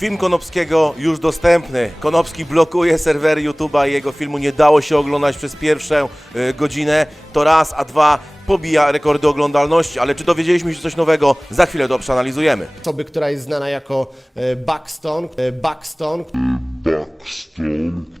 Film Konopskiego już dostępny. Konopski blokuje serwery YouTube'a i jego filmu nie dało się oglądać przez pierwszą y, godzinę. To raz, a dwa pobija rekordy oglądalności. Ale czy dowiedzieliśmy się coś nowego? Za chwilę to przeanalizujemy. osoby, która jest znana jako e, Buxton, e,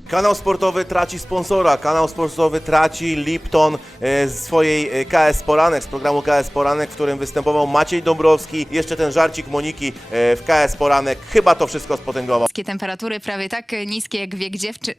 Kanał sportowy traci sponsora. Kanał sportowy traci Lipton e, z swojej e, KS Poranek, z programu KS Poranek, w którym występował Maciej Dąbrowski. Jeszcze ten żarcik Moniki e, w KS Poranek. Chyba to wszystko spotęgował. Niskie temperatury, prawie tak niskie jak wiek dziewczyn.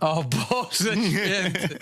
O Boże święty.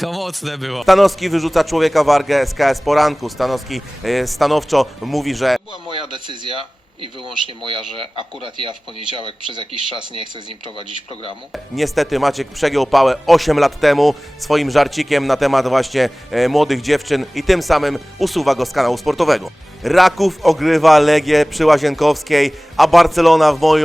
To mocne było. Stanowski wyrzuca człowieka wargę z KS Poranku. Stanowski stanowczo mówi, że była moja decyzja i wyłącznie moja, że akurat ja w poniedziałek przez jakiś czas nie chcę z nim prowadzić programu. Niestety Maciek przegiął pałę 8 lat temu swoim żarcikiem na temat właśnie e, młodych dziewczyn i tym samym usuwa go z kanału sportowego. Raków ogrywa Legię przy Łazienkowskiej, a Barcelona w mojej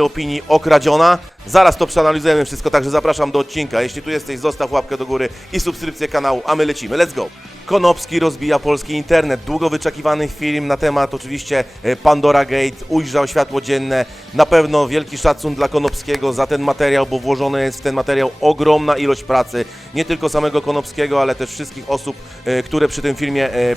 opinii okradziona. Zaraz to przeanalizujemy wszystko, także zapraszam do odcinka. Jeśli tu jesteś, zostaw łapkę do góry i subskrypcję kanału, a my lecimy. Let's go! Konopski rozbija polski internet. Długo wyczekiwany film na temat oczywiście e, Pandora Gate ujrzał światło dzienne. Na pewno wielki szacun dla Konopskiego za ten materiał, bo włożona jest w ten materiał ogromna ilość pracy. Nie tylko samego Konopskiego, ale też wszystkich osób, e, które przy tym filmie e,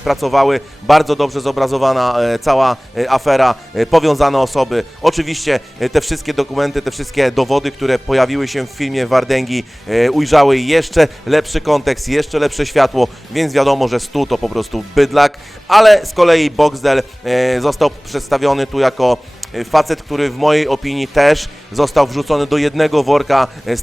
pracowały. Bardzo dobrze zobrazowana cała afera, powiązane osoby. Oczywiście te wszystkie dokumenty, te wszystkie dowody, które pojawiły się w filmie Wardęgi, ujrzały jeszcze lepszy kontekst, jeszcze lepsze światło, więc wiadomo, że Stu to po prostu bydlak, ale z kolei Boxdel e, został przedstawiony tu jako e, facet, który w mojej opinii też został wrzucony do jednego worka e, z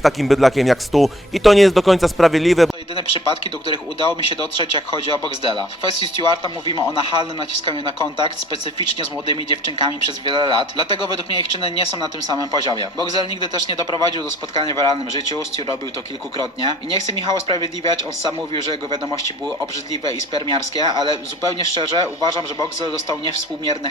takim bydlakiem jak Stu i to nie jest do końca sprawiedliwe, To jedyne przypadki, do których udało mi się dotrzeć, jak chodzi o Boxdela. W kwestii Stewarta mówimy o nachalnym naciskaniu na kontakt, specyficznie z młodymi dziewczynkami przez wiele lat, dlatego według mnie ich czyny nie są na tym samym poziomie. Boxdel nigdy też nie doprowadził do spotkania w realnym życiu, Stu robił to kilkukrotnie. I nie chcę Michała usprawiedliwiać, on sam mówił, że jego wiadomości były obrzydliwe i spermiarskie, ale zupełnie szczerze uważam, że Boxdel dostał niewspółmierny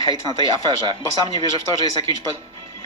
hejt na tej aferze, bo sam nie wierzę w to, że jest jakimś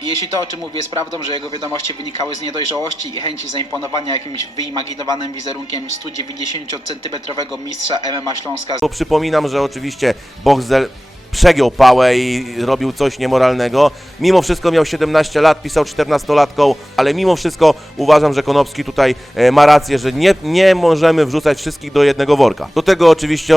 Jeśli to, o czym mówię, jest prawdą, że jego wiadomości wynikały z niedojrzałości i chęci zaimponowania jakimś wyimaginowanym wizerunkiem 190-centymetrowego mistrza MMA Śląska bo przypominam, że oczywiście Boxdel przegiął pałę i robił coś niemoralnego. Mimo wszystko miał 17 lat, pisał 14-latką, ale mimo wszystko uważam, że Konopski tutaj e, ma rację, że nie, nie możemy wrzucać wszystkich do jednego worka. Do tego oczywiście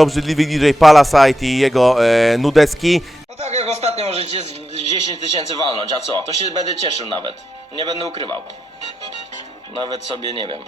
obrzydliwy DJ Palasite i jego e, nudeski. No tak jak ostatnio możecie z 10 tysięcy walnąć, a co? To się będę cieszył nawet. Nie będę ukrywał. Nawet sobie, nie wiem,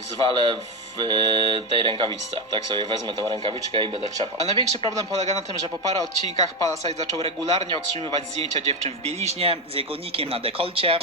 zwalę w y, tej rękawiczce. Tak sobie wezmę tą rękawiczkę i będę trzepał. Ale największy problem polega na tym, że po parę odcinkach Palasite zaczął regularnie otrzymywać zdjęcia dziewczyn w bieliźnie, z jego nikiem na dekolcie.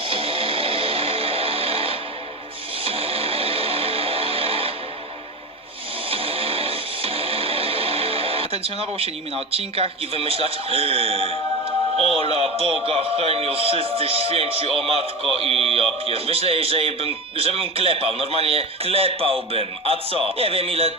Atencjonował się nimi na odcinkach I wymyślać... Yy, Ola, Boga, Henio, wszyscy święci, o matko i ja pier... Myślę, że bym, żebym klepał, normalnie klepałbym. A co? Nie wiem ile...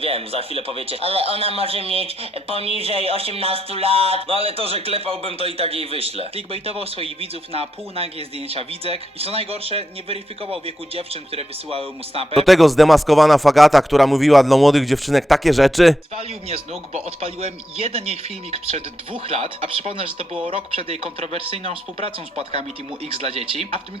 Wiem, za chwilę powiecie, Ale ona może mieć poniżej 18 lat. no ale to, że klepałbym, to i tak jej wyślę. clickbaitował swoich widzów na półnagie zdjęcia widzek i co najgorsze, nie weryfikował wieku dziewczyn, które wysyłały mu snapy. Do tego zdemaskowana fagata, która mówiła dla młodych dziewczynek takie rzeczy. Zwalił mnie z nóg, bo odpaliłem jeden jej filmik sprzed dwóch lat, a przypomnę, że to było rok przed jej kontrowersyjną współpracą z płatkami Teamu X dla dzieci. A w tym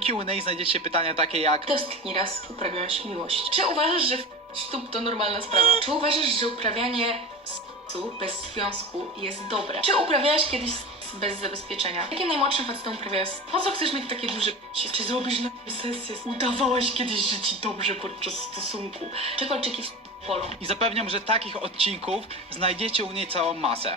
Q&A znajdziecie pytania takie jak Ty ostatni raz uprawiałaś miłość. Czy uważasz, że stóp to normalna sprawa? Czy uważasz, że uprawianie seksu bez związku jest dobre? Czy uprawiałaś kiedyś bez zabezpieczenia? Jakim najmłodszym facetom uprawiałaś? Po co chcesz mieć takie duże p***cie? Czy zrobisz na sesję? Udawałaś kiedyś, że ci dobrze podczas stosunku? Czy kolczyki w polu? i zapewniam, że takich odcinków znajdziecie u niej całą masę.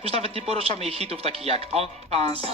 Już nawet nie poruszam jej hitów takich jak On Pants,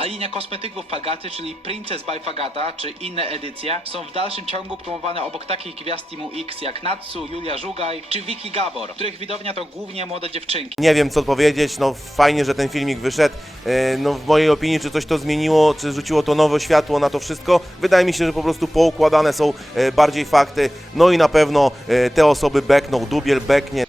a linia kosmetyków Fagaty, czyli Princess by Fagata, czy inne edycje, są w dalszym ciągu promowane obok takich gwiazd Teamu X jak Natsu, Julia Żugaj czy Vicky Gabor, których widownia to głównie młode dziewczynki. Nie wiem co powiedzieć, no fajnie, że ten filmik wyszedł. E, No w mojej opinii, czy coś to zmieniło, czy rzuciło to nowe światło na to wszystko? Wydaje mi się, że po prostu poukładane są e, bardziej fakty. No i na pewno e, te osoby bekną, Dubiel beknie.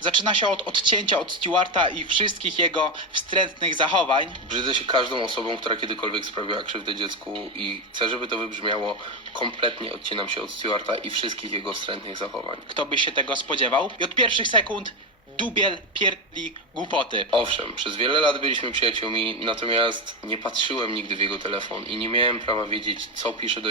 Zaczyna się od odcięcia od Stewarta i wszystkich jego wstrętnych zachowań. Brzydzę się każdą osobą, która kiedykolwiek sprawiła krzywdę dziecku i chcę, żeby to wybrzmiało. Kompletnie odcinam się od Stewarta i wszystkich jego wstrętnych zachowań. Kto by się tego spodziewał? I od pierwszych sekund Dubiel, pierdli, głupoty. Owszem, przez wiele lat byliśmy przyjaciółmi, natomiast nie patrzyłem nigdy w jego telefon i nie miałem prawa wiedzieć, co pisze do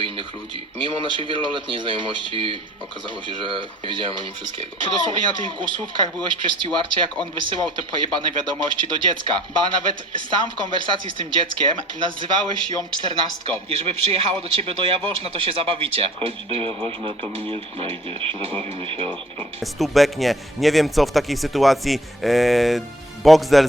innych ludzi. Mimo naszej wieloletniej znajomości okazało się, że nie wiedziałem o nim wszystkiego. Czy dosłownie na tych głosówkach byłeś przy Stewarcie, jak on wysyłał te pojebane wiadomości do dziecka? Ba, nawet sam w konwersacji z tym dzieckiem nazywałeś ją czternastką. I żeby przyjechało do ciebie do Jaworzna, to się zabawicie. Chodź do Jaworzna, to mnie znajdziesz. Zabawimy się ostro. Stu beknie. Nie wiem, co w takiej sytuacji e, Boxdel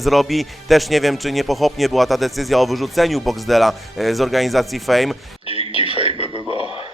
zrobi. Też nie wiem, czy niepochopnie była ta decyzja o wyrzuceniu Boxdela e, z organizacji Fame. Dzięki Fame MMA.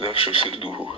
Zawsze w serduchu.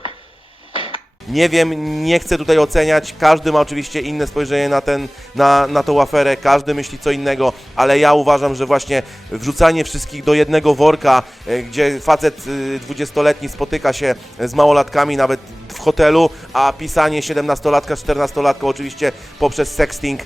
Nie wiem, nie chcę tutaj oceniać. Każdy ma oczywiście inne spojrzenie na, ten, na, na tą aferę, każdy myśli co innego, ale ja uważam, że właśnie wrzucanie wszystkich do jednego worka, e, gdzie facet y, 20-letni spotyka się z małolatkami nawet hotelu, a pisanie 17-latka, 14-latka oczywiście poprzez sexting.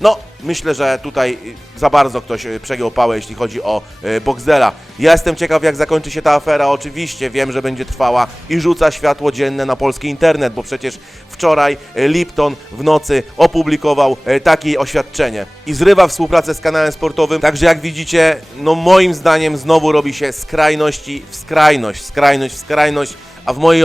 No, myślę, że tutaj y, za bardzo ktoś y, przegiął pałę, jeśli chodzi o y, Boxdela. Ja jestem ciekaw, jak zakończy się ta afera. Oczywiście wiem, że będzie trwała i rzuca światło dzienne na polski internet, bo przecież wczoraj Lipton w nocy opublikował takie oświadczenie i zrywa współpracę z kanałem sportowym. Także jak widzicie, no moim zdaniem znowu robi się skrajności w skrajność, skrajność w skrajność. A w mojej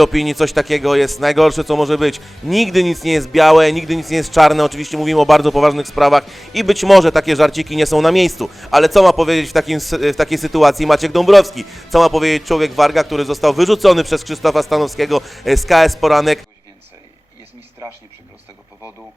opinii coś takiego jest najgorsze, co może być. Nigdy nic nie jest białe, nigdy nic nie jest czarne. Oczywiście mówimy o bardzo poważnych sprawach i być może takie żarciki nie są na miejscu. Ale co ma powiedzieć w, takim, w takiej sytuacji Maciek Dąbrowski? Co ma powiedzieć człowiek Warga, który został wyrzucony przez Krzysztofa Stanowskiego e, z KS Poranek? więcej. Jest mi strasznie przykro z tego powodu.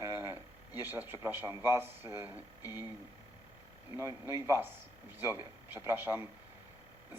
E, jeszcze raz przepraszam Was e, i no, no i Was, widzowie. Przepraszam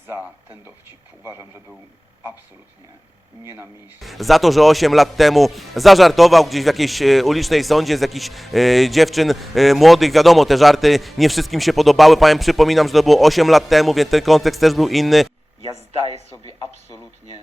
za ten dowcip. Uważam, że był absolutnie nie na miejscu. za to, że 8 lat temu zażartował gdzieś w jakiejś e, ulicznej sądzie z jakichś e, dziewczyn e, młodych. Wiadomo, te żarty nie wszystkim się podobały. Powiem, przypominam, że to było 8 lat temu, więc ten kontekst też był inny. Ja zdaję sobie absolutnie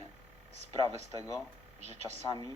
sprawę z tego, że czasami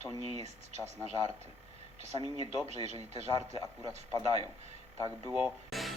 to nie jest czas na żarty. Czasami niedobrze, jeżeli te żarty akurat wpadają. Tak było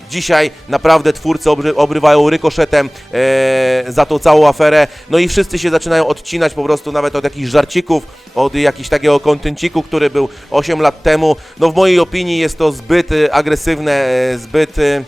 Dzisiaj naprawdę twórcy obry, obrywają rykoszetem e, za tą całą aferę. No i wszyscy się zaczynają odcinać po prostu nawet od jakichś żarcików, od jakiegoś takiego kontenciku, który był 8 lat temu. No w mojej opinii jest to zbyt e, agresywne, e, zbyt... E,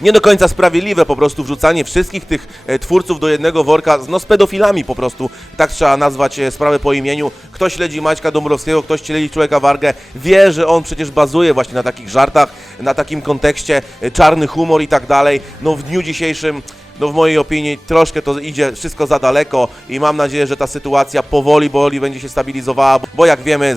nie do końca sprawiedliwe po prostu wrzucanie wszystkich tych e, twórców do jednego worka, z- no z pedofilami po prostu, tak trzeba nazwać e, sprawę po imieniu. Kto śledzi Maćka Dąbrowskiego, ktoś śledzi Człowieka Wargę, wie, że on przecież bazuje właśnie na takich żartach, na takim kontekście, e, czarny humor i tak dalej. No w dniu dzisiejszym no w mojej opinii troszkę to idzie wszystko za daleko i mam nadzieję, że ta sytuacja powoli, powoli będzie się stabilizowała, bo jak wiemy,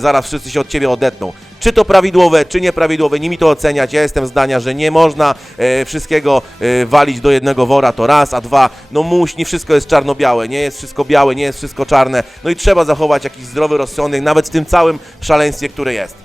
zaraz wszyscy się od Ciebie odetną. Czy to prawidłowe, czy nieprawidłowe, nie mi to oceniać. Ja jestem zdania, że nie można e, wszystkiego e, walić do jednego wora, to raz, a dwa, no muś, nie wszystko jest czarno-białe, nie jest wszystko białe, nie jest wszystko czarne, no i trzeba zachować jakiś zdrowy rozsądek, nawet w tym całym szaleństwie, które jest.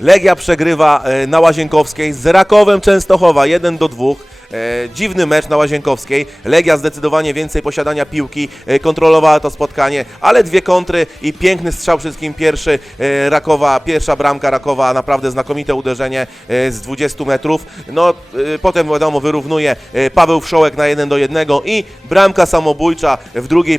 Legia przegrywa e, na Łazienkowskiej z Rakowem Częstochowa 1 do 2. E, dziwny mecz na Łazienkowskiej. Legia zdecydowanie więcej posiadania piłki, e, kontrolowała to spotkanie, ale dwie kontry i piękny strzał wszystkim pierwszy e, Rakowa, pierwsza bramka Rakowa, naprawdę znakomite uderzenie z 20 metrów. No, potem wiadomo, wyrównuje Paweł Wszołek na 1 do 1 i bramka samobójcza w drugiej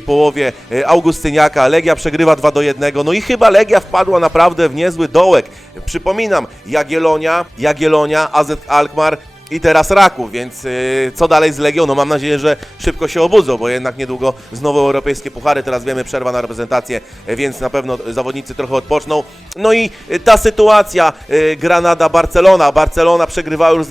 połowie Augustyniaka. Legia przegrywa 2 do 1. No i chyba Legia wpadła naprawdę w niezły dołek. Przypominam, Jagiellonia, Jagiellonia, AZ Alkmaar i teraz Raków, więc yy, co dalej z Legią? No mam nadzieję, że szybko się obudzą, bo jednak niedługo znowu europejskie puchary, teraz wiemy przerwa na reprezentację, yy, więc na pewno zawodnicy trochę odpoczną. No i yy, ta sytuacja Granada-Barcelona, Barcelona przegrywała już z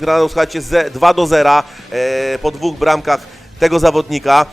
Granadą, słuchajcie, ze 2 do 0 yy, po dwóch bramkach tego zawodnika.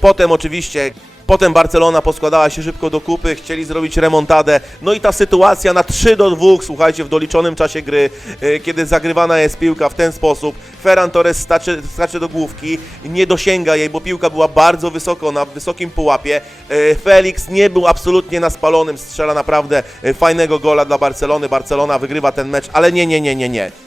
Potem oczywiście Potem Barcelona poskładała się szybko do kupy, chcieli zrobić remontadę. No i ta sytuacja na 3 do 2, słuchajcie, w doliczonym czasie gry, e, kiedy zagrywana jest piłka w ten sposób. Ferran Torres skacze, skacze do główki, nie dosięga jej, bo piłka była bardzo wysoko, na wysokim pułapie. E, Felix nie był absolutnie na spalonym, strzela naprawdę e, fajnego gola dla Barcelony. Barcelona wygrywa ten mecz, ale nie, nie, nie, nie, nie.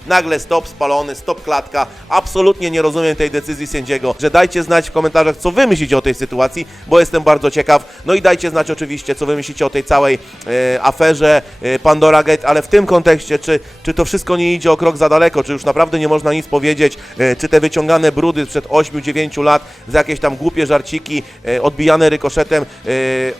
Nagle stop spalony, stop klatka. Absolutnie nie rozumiem tej decyzji sędziego. Że dajcie znać w komentarzach, co wy myślicie o tej sytuacji, bo jestem bardzo bardzo ciekaw. No i dajcie znać oczywiście, co wy myślicie o tej całej e, aferze e, Pandora Gate, ale w tym kontekście, czy, czy to wszystko nie idzie o krok za daleko, czy już naprawdę nie można nic powiedzieć, e, czy te wyciągane brudy sprzed 8-9 lat za jakieś tam głupie żarciki, e, odbijane rykoszetem, e,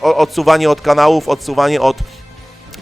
odsuwanie od kanałów, odsuwanie od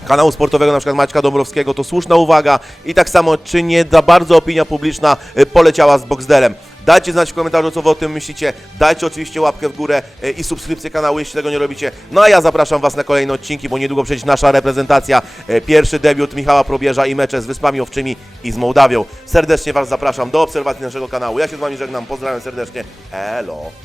kanału sportowego, na przykład Maćka Dąbrowskiego, to słuszna uwaga i tak samo, czy nie za bardzo opinia publiczna y, poleciała z Boxdelem. Dajcie znać w komentarzu, co wy o tym myślicie. Dajcie oczywiście łapkę w górę y, i subskrypcję kanału, jeśli tego nie robicie. No a ja zapraszam Was na kolejne odcinki, bo niedługo przecież nasza reprezentacja, y, pierwszy debiut Michała Probierza i mecze z Wyspami Owczymi i z Mołdawią. Serdecznie Was zapraszam do obserwacji naszego kanału. Ja się z Wami żegnam, pozdrawiam serdecznie. Elo!